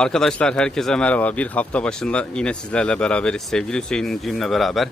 Arkadaşlar herkese merhaba. Bir hafta başında yine sizlerle beraberiz. Sevgili Hüseyin'cimle beraber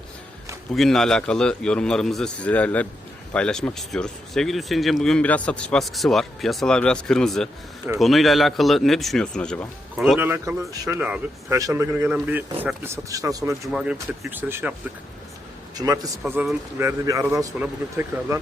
bugünle alakalı yorumlarımızı sizlerle paylaşmak istiyoruz. Sevgili Hüseyin'cim bugün biraz satış baskısı var. Piyasalar biraz kırmızı. Konuyla alakalı ne düşünüyorsun acaba? Konuyla alakalı şöyle abi. Perşembe günü gelen bir sert bir satıştan sonra Cuma günü bir tepki yükselişi yaptık. Cumartesi pazarın verdiği bir aradan sonra bugün tekrardan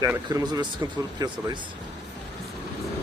yani kırmızı ve sıkıntılı bir piyasadayız.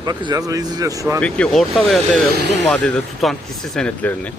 Bakacağız ve izleyeceğiz şu an. Peki orta veya ve uzun vadede tutan hisse senetlerini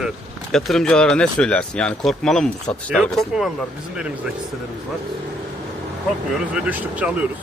Evet. yatırımcılara ne söylersin? Yani korkmalı mı bu satış Yok dalgasında? korkmamalılar. Bizim de elimizde hisselerimiz var. Korkmuyoruz ve düştükçe alıyoruz.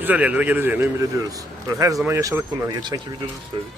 Güzel yerlere geleceğini ümit ediyoruz. Böyle her zaman yaşadık bunları. Geçenki videoda da söyledik.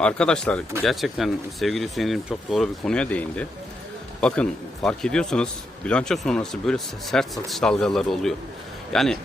Arkadaşlar gerçekten sevgili Hüseyin'im çok doğru bir konuya değindi. Bakın fark ediyorsanız bilanço sonrası böyle sert satış dalgaları oluyor. Yani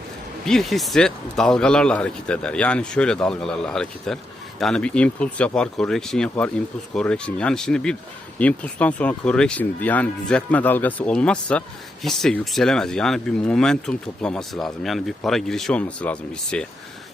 bir hisse dalgalarla hareket eder. Yani şöyle dalgalarla hareket eder. Yani bir impuls yapar, correction yapar, impuls, correction. Yani şimdi bir impulstan sonra correction yani düzeltme dalgası olmazsa hisse yükselemez. Yani bir momentum toplaması lazım. Yani bir para girişi olması lazım hisseye.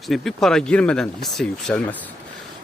Şimdi bir para girmeden hisse yükselmez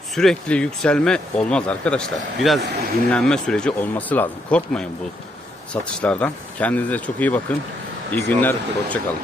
sürekli yükselme olmaz arkadaşlar. Biraz dinlenme süreci olması lazım. Korkmayın bu satışlardan. Kendinize çok iyi bakın. İyi günler. Hoşçakalın.